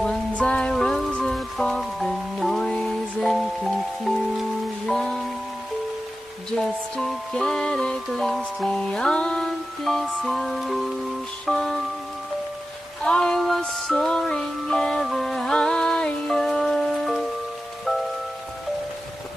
Once I rose above the noise and confusion just to get a glimpse beyond this illusion. I was soaring ever higher,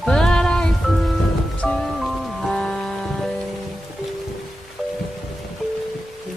but I flew too high.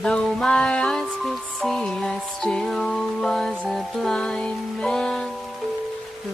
Though my eyes could see,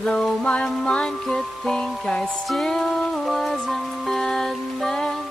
Though my mind could think, I still was a madman.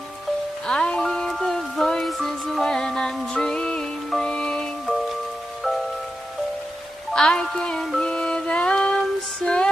I hear the voices when I'm dreaming. I can hear them say,